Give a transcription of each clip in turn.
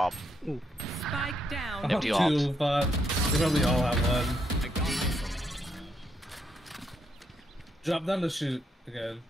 op. Spike down. I ops. two, but they probably all have one. Drop down the shoot again.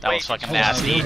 That was fucking nasty.